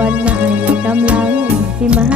วันใหม่กำลังสิมา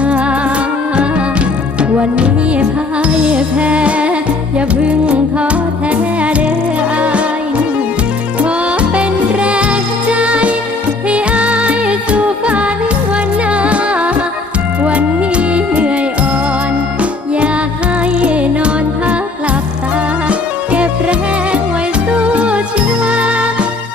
วันนี้พ่ายแพ้ อย่าพึ่งท้อแท้เด้อ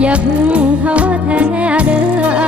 อย่าพึ่งท้อแท้เด้อ